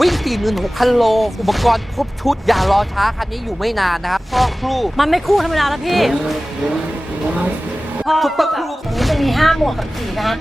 วิ่ง 46,000 โล อุปกรณ์ครบชุด อย่ารอช้าคันนี้อยู่ไม่นานนะครับพ่อครูมันไม่คู่ธรรมดาแล้วพี่ท่อซุปเปอร์ครูตรงนี้จะมีห้าหมวกขับขี่นะคะ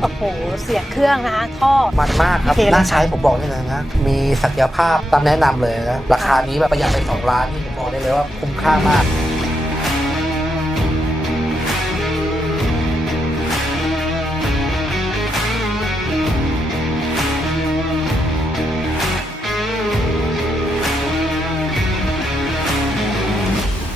โอ้โห เสียงเครื่องนะคะท่อ มันมากครับโอเคเลยน่าใช้ผมบอกได้เลยนะ มีศักยภาพตามแนะนำเลยนะ ราคานี้แบบประหยัดไป 2 ล้านนี่ผมบอกได้เลยว่าคุ้มค่ามาก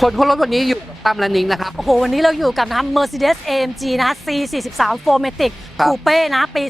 คนคนรถวันนี้อยู่กับตั้มและนิงนะครับ โอ้โห วันนี้เราอยู่กับนะคะ Mercedes AMG นะ C43 4matic ครับคูเป้นะ ปี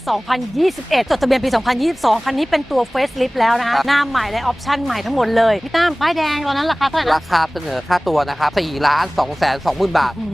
2021 จดทะเบียนปี 2022 คันนี้เป็นตัว facelift แล้วนะคะครับ หน้าใหม่และออปชั่นใหม่ทั้งหมดเลย พี่ตั้มป้ายแดงตอนนั้นราคาเท่าไหร่รานะคาเสนอค่าตัวนะครับ4ล้าน2แสน2หมื่นบาท อื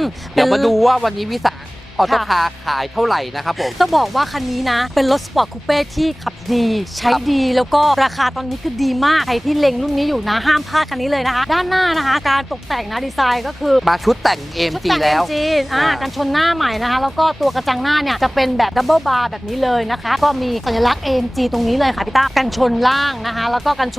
มเดี๋ยวมาป็นดูว่าวันนี้วิสา ออโต้คาร์ขายเท่าไหร่นะครับผมต้องบอกว่าคันนี้นะ เป็นรถสปอร์ตคูเป้ที่ขับดี ใช้ครับดีแล้วก็ราคาตอนนี้คือดีมาก ใครที่เล็งรุ่นนี้อยู่นะ ห้ามพลาดคันนี้เลยนะคะ ด้านหน้านะคะ การตกแต่งนะดีไซน์ก็คือมาชุดแต่งชุด AMG แต่งแล้ว MG อ่าอ่ากันชนหน้าใหม่นะคะ แล้วก็ตัวกระจังหน้าเนี่ยจะเป็นแบบดับเบิลบาร์แบบนี้เลยนะคะ ก็มีสัญลักษณ์ AMG ตรงนี้เลยค่ะพี่ต้ากันชนล่างนะคะ แล้วก็กันช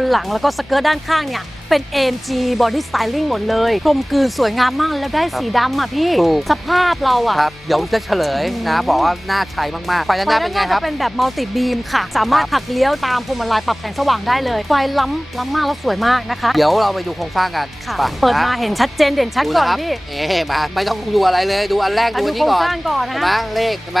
นหลังแล้วก็สเกิร์ตด้านข้างเนี่ย เป็น AMG Body Styling หมดเลยกลมกลืนสวยงามมากแล้วได้สีดำอะพี่ ถูก สภาพเราอะ ครับ เดี๋ยวจะเฉลยนะ อืม บอกว่าน่าใช้มากๆไฟด้านหน้าเป็นไงครับ จะเป็นแบบมัลติบีมค่ะ สามารถครับหักเลี้ยวตามพวงมาลัยปรับแสงสว่างได้เลย ไฟล้ำล้ำมากแล้วสวยมากนะคะ เดี๋ยวเราไปดูโครงสร้างกันค่ะไปเปิดมานะเห็นชัดเจนเด่นชัดดูก่อนนะครับพี่เอ๊ะมาไม่ต้องดูอะไรเลยดูอันแรกอะดูดูอันโคนี้รงก่อน สร้างก่อนนะเห็นไหมคะ เลขเห็นไหม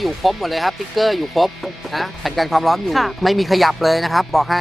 อยู่ครบหมดเลยครับติ๊กเกอร์อยู่ครบนะแผ่นกันความร้อนอยู่ ค่ะ ไม่มีขยับเลยนะครับ บอกให้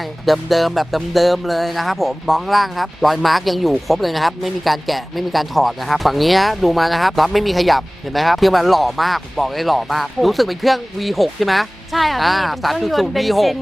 เดิมๆแบบเดิมๆเลยนะครับผมมองล่างครับรอยมาร์กยังอยู่ครบเลยนะครับ ไม่มีการแกะไม่มีการถอดนะครับฝั่งนี้ฮะดูมานะครับน็อตไม่มีขยับเห็นไหมครับที่มันหล่อมากผมบอกเลยหล่อมาก รู้สึกเป็นเครื่อง V6 ใช่ไหมใช่ค่ะพี่อ่าเป็นเครื่องยนต์3.0เบนซิน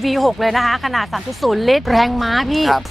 3.0 V6 เลยนะคะ ขนาด 3.0 ลิตร แรงม้าพี่ครับ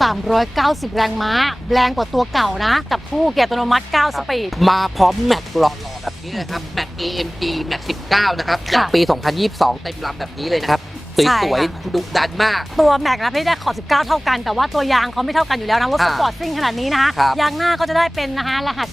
390 แรงม้า แรงกว่าตัวเก่านะจับคู่เกียร์อัตโนมัติ 9 สปีด มาพร้อมแม็กหล่อๆแบบนี้เลยครับ แม็ก AMG แม็ก 19 นะครับค่ะจากปี 2022 เต็มลำแบบนี้เลยนะครับใช่ สวยค่ะๆดุดันมาก ตัวแม็กนะไม่ได้ขอบ19 เท่ากัน แต่ว่าตัวยางเขาไม่เท่ากันอยู่แล้วนะรถอ่าสปอร์ตซิ่งขนาดนี้นะคะครับยางหน้าก็จะได้เป็นนะคะรหัส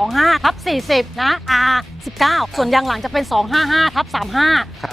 225ทับ40 นะ R 19 ส่วนยางหลังจะเป็น 255ทับครับ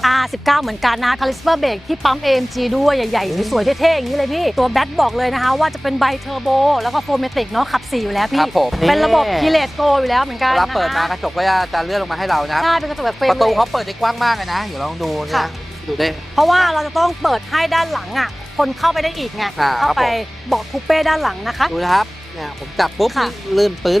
35 R 19 เหมือนกันนะคาลิสเปอร์เบรกที่ปั๊ม AMG ด้วยใหญ่อืมๆสวยๆเท่ๆ อย่างนี้เลยพี่ ตัวแบทบอกเลยนะคะ ว่าจะเป็นไบเทอร์โบ แล้วก็โฟเมติกเนาะขับ 4 อยู่แล้วคพี่รับผมเป็นระบบคีเลสโกอยู่แล้วเหมือนกันเวลานะคะเปิดมากระจกก็จะจะเลื่อนลงมาให้เรานะครับใช่เป็นกระจกแบบเฟรมประตูลยเขาเปิดได้กว้างมากเลยนะเดี๋ยวลองดูค่ะนะ ดูได้ เพราะว่าเราจะต้องเปิดให้ด้านหลังอะ คนเข้าไปได้อีกไง อ่าเข้าไปครับเบาะคูเป้ด้านหลังนะคะ ดูนะครับเนี่ยผมจับปุ๊บค่ะ ลื่นปื้น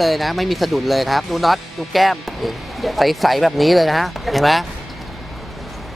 เลยนะ ไม่มีสะดุดเลยนะครับ ดูน็อตดูแก้มใสๆแบบนี้เลยนะฮะเห็นไหม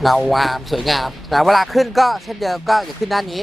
เงาวามสวยงามนะเวลาขึ้นก็เช่นเดิมก็อย่าขึ้นด้านนี้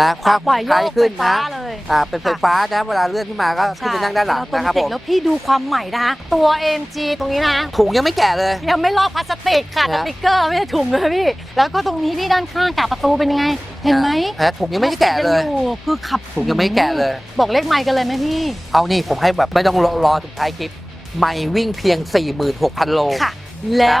นะความปล่อยโยท้ายกขึ้นไฟฟ้านะเลยอ่าเป็นไฟฟ้านะเวลาเลื่อนขึ้นมาก็ขึ้นไปนั่งด้านหลังแล้วตัวนะครับเด็ผกมแล้วพี่ดูความใหม่นะคะตัว AMG ตรงนี้นะถุงยังไม่แกะเลย ยังไม่ลอกพลาสติกค่ะนะสติกเกอร์ไม่ได้ถุงเลยพี่ แล้วก็ตรงนี้พี่ด้านข้างกับประตูเป็นยังไง เห็นไหมอะถุงยังไม่ได้แกะเลยงอคือขับถุงยังไม่แกะเลย บอกเลขไมค์กันเลยไหมพี่ เอานี่ผมให้แบบไม่ต้องรอรอถึงท้ายคลิปไม่วิ่งเพียง 46,000 โลค่ะ แล้ว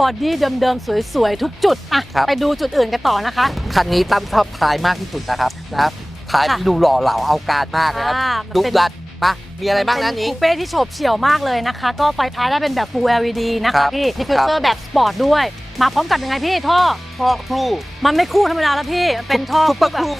บอดี้เดิมๆ สวยๆ ทุกจุดอะครับ ไปดูจุดอื่นกันต่อนะคะ คันนี้ตั้มชอบท้ายมากที่สุดนะครับนะครับท้ายค่ะ ดูหล่อเหลาเอาการมากนะครับ อ่ามันดุเป็นดันมามีอะไรบ้างนั้นเป็นี้ คูเป้ที่โฉบเฉี่ยวมากเลยนะคะ ก็ไฟท้ายได้เป็นแบบ Full LED นะครัคะบพี่ดิฟฟิวเซอร์แบบสปอร์ตด้วย มาพร้อมกับยังไงพี่ท่อ พ่อครูมันไม่คู่ธรรมดาแล้วพี่ เป็นท่อซุปเปอร์แบคบรู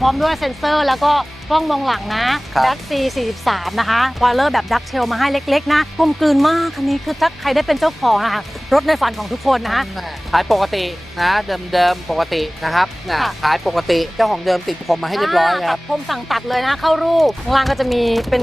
พร้อมด้วยเซ็นเซอร์ แล้วก็กล้องมองหลังนะดัก C43 นะคะวอลเลอร์แบบดักเทลมาให้เล็กๆ นะกลมกลืนมากคันนี้คือถ้าใครได้เป็นเจ้าของนะคะรถในฝันของทุกคนนะคะท้ายปกตินะเดิมๆปกตินะครับนะค่ะท้ายปกติเจ้าของเดิมติดพรมมาให้เรียบร้อยนะคตัรับดผมสั่งตัดเลยนะเข้ารูปข้างล่างก็จะมีเป็น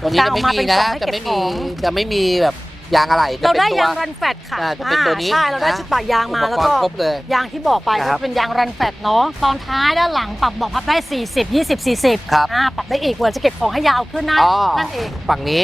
ตัวนี้จะไม่มีนะกางออกมาเป็นกล่องให้จะเก็บไม่ขมีองจะไม่มีแบบ ยางอะไรจะเราเป็นได้ตัวยางรันแฟตค่ะอ่าจะเป็นตัวนี้อ่าใช่เราได้นะชุดปะยางมาอุปแล้วกรก็ณ์ครบเลย ยางที่บอกไปนะคก็รับเป็นยางรันแฟตเนาะตอนท้ายด้านหลังปรับเบอกพับได้ 40 20 40ครับอ่าปรับได้อีกเวลาจะเก็บของให้ยาวขึ้นนะอ๋อ นั่นเอง ฝั่งนี้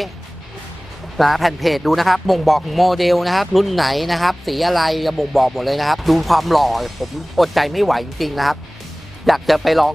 นะแผ่นเพจดูนะครับ บ่งบอกของโมเดลนะครับ รุ่นไหนนะครับ สีอะไรจะบ่งบอกหมดเลยนะครับ ดูความหล่อผมอดใจไม่ไหวจริงๆนะครับ อยากจะไปลอง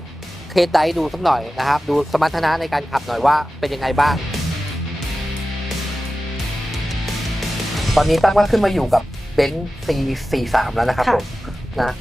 เคสไดดูสักหน่อยนะครับ ดูสมรรถนะในการขับหน่อยว่าเป็นยังไงบ้าง ตอนนี้ตั้งว่าขึ้นมาอยู่กับเบนซ์ C43 แล้วนะครับค่ะ ผมนะ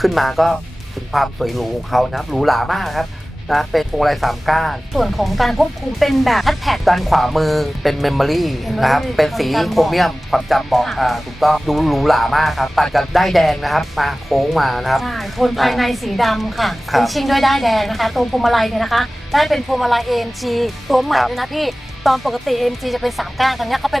ขึ้นมาก็ถึงความสวยหรูของเขานะครับหรูหรามากครับนะเป็นพวงมาลัยสามก้าน ส่วนของการควบคุมเป็นแบบทัชแพด ด้านขวามือเป็นเมมโมรี่ Memory นะครับ เป็นสีความจำโครเมียมความจำบอกค่ะ อ่าถูกต้องดูหรูหรามากครับตัดกับได้ายแดงนะครับ มาโค้งมานะครับ ใช่โทนภายในสีดำค่ะครับฟินชิ่งด้วยด้ายแดงนะคะ ตัวพวงมาลัยเนี่ยนะคะ ได้เป็นพวงมาลัย AMG ตัวใหม่ครับเลยนะพี่ ตอนปกติ AMG จะเป็น 3 ก้านตอนเนี้ยเขาเป็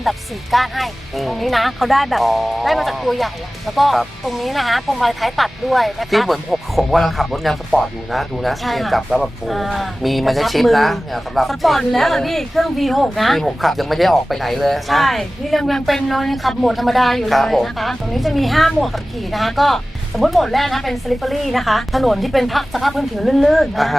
นแบบ 4 ก้านให้ อืมตรงนี้นะเขาได้แบบอ๋อได้มาจากตัวใหญ่อะแล้วก็ครับ ตรงนี้นะคะพวงมาลัยท้ายตัดด้วยนะที่คะ เหมือนผมผมกำลังขับรถแนวสปอร์ตอยู่นะ ดูนะใช่ค่ะเนี่ยจับแล้วแบบโอ้อ่ามีมันจะชิปกระชับมือนะเนี่ยสำหรับสปอร์ตอยู่แล้วเหรอพี่เครื่อง V6 นะนี่ผมขับยังไม่ได้ออกไปไหนเลยนะ ใช่ นี่ยังยังเป็นเรายังขับโหมดธรรมดาอยู่เลครับยผม นะคะ ตรงนี้จะมี 5 โหมดขับขี่นะคะ ก็ สมมติโหมดแรกนะเป็น slippery นะคะ ถนนที่เป็นภาพสภาพพื้นผิวลื่นๆอ่านะฮ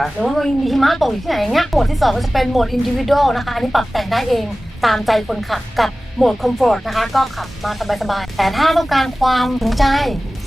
ะ หรือว่ามีหิมะตกอยู่ที่ไหนอย่างเงี้ยโหมดที่2ก็จะเป็นโหมด individual นะคะ อันนี้ปรับแต่งได้เองตามใจคนขับกับโหมด comfort นะคะ ก็ขับมาสบายๆแต่ถ้าต้องการความถึงใจ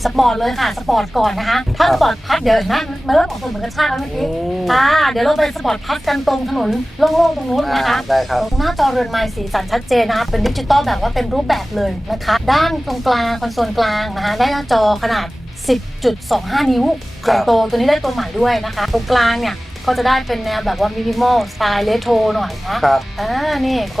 สปอร์ตเลยค่ะสปอร์ตก่อนนะคะถ้าสปอร์ตพัดเดี๋ยวเห็นะมันเริ่มออกตัวเหมือนกระชากแล้วเมื่ออืกี้มอ่าเดี๋ยวเราไปสปอร์ตพัดกันตรงถนนโล่งๆตรงนู้นนะคะ อ่าได้ครับ หน้าจอเรือนไม้สีสันชัดเจนนะคะเป็นดิจิตอลแบบว่าเต็มรูปแบบเลยนะคะ ด้านตรงกลางคอนโซลกลางนะคะได้หน้าจอขนาด 10.25 นิ้วครัใหบญ่โตตัวนี้ได้ตัวใหม่ด้วยนะคะ ตรงกลางเนี่ยก็จะได้เป็นแนวแบบว่ามินิมอลสไตล์เลโทรหน่อยนะ ครับ อ่า นี่ก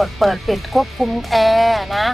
ดเปิดปิดควบคุมแอร์นะ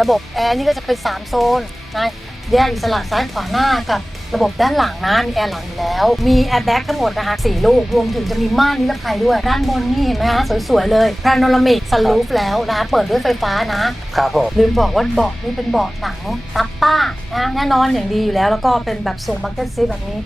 ระบบแอร์นี่ก็จะเป็น 3 โซนนะ แยกอิสระซ้ายขวาหน้ากับ ระบบด้านหลังนะมีแอร์หลังอยู่แล้ว มีแอร์แบ็กทั้งหมดนะคะสี่ลูก รวมถึงจะมีม่านนิรภัยด้วย ด้านบนนี่เห็นไหมคะสวยๆเลยพาโนรามิกซันรูฟแล้วนะ เปิดด้วยไฟฟ้านะ ครับผม ลืมบอกว่าเบาะนี่เป็นเบาะหนังตับป้านะแน่นอนอย่างดีอยู่แล้ว แล้วก็เป็นแบบทรงบักเก็ตซีแบบนี้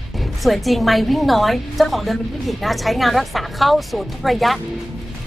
สวยจริงไม่วิ่งน้อย เจ้าของเดิมเป็นผู้หญิงนะใช้งานรักษาเข้าศูนย์ทุกระยะ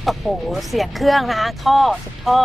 โอ้โหเสียงเครื่องนะคะท่อสิบท่อ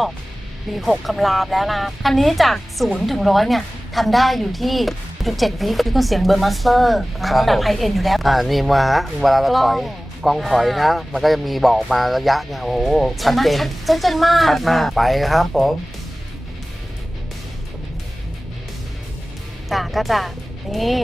มี 6 คำรามแล้วนะ คันนี้จาก 0 ถึงร้อยเนี่ยทำได้อยู่ที่ จุดเจ็ดวิคือเครื่องเสียงเบอร์มาสเตอร์ระดับไฮเอ็นอยู่แล้ว อ่านี่มาฮะเวลาเราถอยกล้องกล้องถอยนะ มันก็จะมีบอกมาระยะเนี่ยโอ้โหชัดเจน ชัดเจนมากชัดมากไปครับผม จ้ะก็จะนี่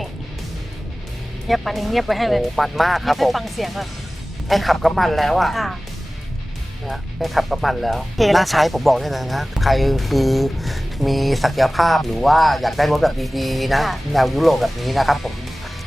เงียบปันนี้เงียบไปให้โอ้เลยโหมันมากคเงีรัยบบผไปมฟังเสียงแบบแค่ขับก็มันแล้วอะ ค่ะ นะแค่ขับก็มันแล้วโอเคเลยน่าใช้ผมบอกได้เลยนะ ใครคือมีศักยภาพหรือว่าอยากได้รถแบบดีๆนะ ค่ะ แนวยุโรปแบบนี้นะครับผม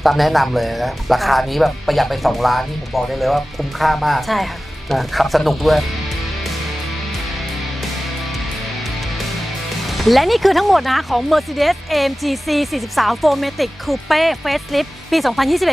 ตามแนะนำเลยนะ ราคานี้แบบประหยัดไป 2 ล้านนี่ผมบอกได้เลยว่าคุ้มค่ามากใช่ค่ะ นะขับสนุกด้วย และนี่คือทั้งหมดนะคะของ Mercedes AMG C43 4matic Coupe Facelift ปี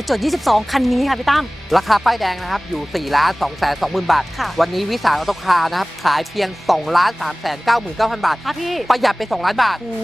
2021-22 คันนี้ค่ะพี่ตั้ม ราคาป้ายแดงนะครับ อยู่ 4 ล้าน2แสน2หมื่นบาท ค่ะวันนี้วิสาหออโตคาร์นะครับ ขายเพียง 2 ล้าน3แสน9หมื่น9พันบาท ค่ะพี่ ประหยัดไป 2 ล้านบาท โอ้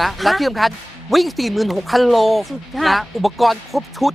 นะและที่สำคัญวิ่ง 46,000 โลสุดยอนะดอุปกรณ์ครบชุด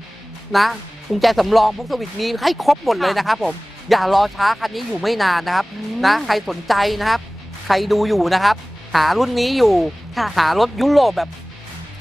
นะกุญแจสำรองพวกสวิตช์มีให้ครบหมดเลยค่ะนะครับผมอย่ารอช้าคันนี้อยู่ไม่นานนะครับ นะใครสนใจนะครับ ใครดูอยู่นะครับ หารุ่นนี้อยู่ ค่ะ หารถยุโรปแบบ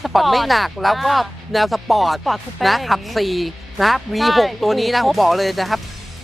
สปอร์ตไม่หนักแล้วก็อ่าแนวสปอร์ตสปอร์ตคูเป้นะขับอย่างงี้ สี่นะครับ V6 ตัวนี้นะคผรบมบอกเลยนะครับ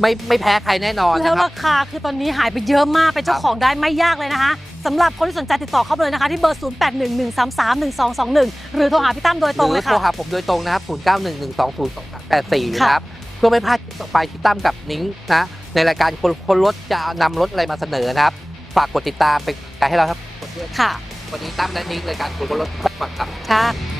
ไม่ไม่แพ้ใครแน่นอนแล้วนะครับ ราคาคือตอนนี้หายไปเยอะมากเป็นเจ้าครับของได้ไม่ยากเลยนะคะสำหรับคนที่สนใจติดต่อเข้ามาเลยนะคะ ที่เบอร์ 0811331221 หรือโทรหาพี่ตั้มโดยตรงหเลรืยโทรค่ะ หาผมโดยตรงนะครับ 0911202384ค่ะนะครับ เพื่อไม่พลาดคลิปต่อไปที่ตั้มกับนิ้งนะ ในรายการคนคนรถจะนำรถอะไรมาเสนอนะครับ ฝากกดติดตามเป็นกำลังใจให้เราครับกดด้วยค่ะ วันนี้ตั้มและนิ้งรายการคนคนรถฝากครับค่ะ